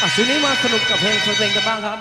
อะช่วงนี้มาสนุกกับเพลงเพลงกันบ้างครับ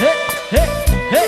เฮ้ เฮ้ เฮ้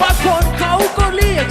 บางคนเขาก็เรียก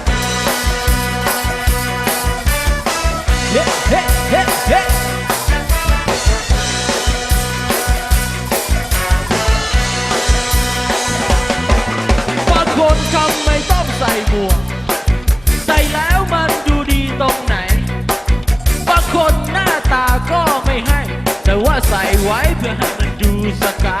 ไว้เพื่อให้มันดูสกา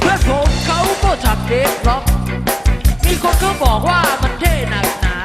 เพื่อนผมเขาก็ถักเด็กล็อก มีคนเขาบอกว่ามันเท่หนักหนา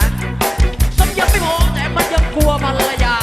ซ้ำยังไม่พอแต่มันยังกลัวภรรยา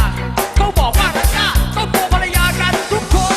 เขาบอกว่านักกล้าต้องกลัวภรรยากันทุกคน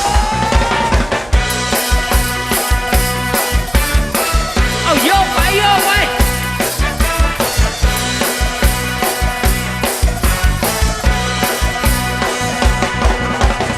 เอาโยกไปโยกไป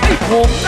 ไอ้ผม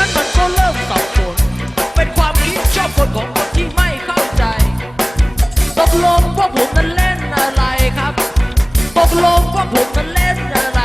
กลงว่าผมนั้นเล่นอะไร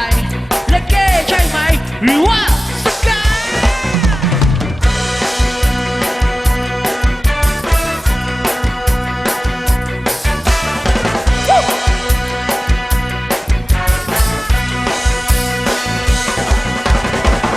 และเก้ใช่ไหม หรือว่าสกาย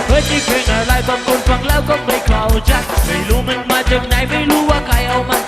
เฮ้ยนี่เพลงอะไรบางคนฟังแล้วก็ไม่เข้าใจไม่รู้มันมาจากไหนไม่รู้ว่าใครเอามันเ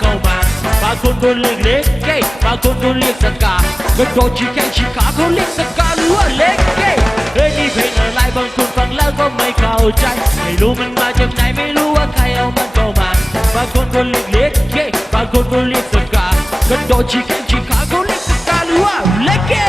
ข้า คนก็เรียกเล็กเก้บางคนก็เรียกสกาก็โดนชี้แข้งชี้ขาเขาเรียกสกาหรือว่าเล็กเก้เฮ้ยนี่เพลงอะไรบางคนฟังแล้วก็ไม่เข้าใจ ไม่รู้มันมาจากไหนไม่รู้ว่าใครเอามันเข้ามาบางคนก็เรียกเล็กเก้บางคนก็เรียกสกาก็โดนชี้แข้งชี้ขาเขาเรียกสกาหรือว่าเล็กเก้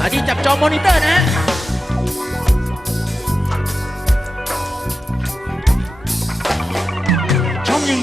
อาที่จับจอมอนิเตอร์นะ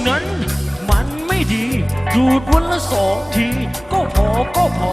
นั้น มันไม่ดี ดูดวันละสองที ก็พอก็พอ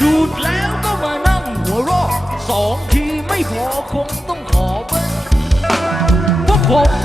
ดูดแล้วก็มานั่งหัวรอสองทีไม่พอคงต้องขอเบิ้ลพวกผม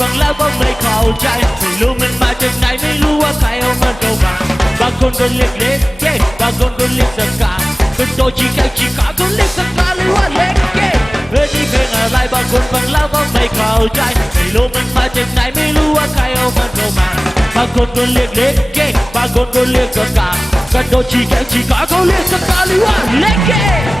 เข้าใจ ไม่รู้มันมาจากไหนไม่รู้ว่าใครเอามันเข้ามาบางคนก็เรียกเล็กเก้บางคนก็เรียกสกาเป็นโดนชี้แข้ชี้ขาก็เรียกสกาหรือว่าเล็กเก้เฮ้ยนี่เพลงอะไรบางคนฟังแล้วก็ไม่เข้าใจไม่รู้มันมาจากไหนไม่รู้ว่าใครเอามันเข้ามาบางคนก็เรียกเล็กเก้บางคนก็เรียกสกาก็โดชี้แข้ชี้ขาเขาเรียกสกาหรือว่าเล็กเก้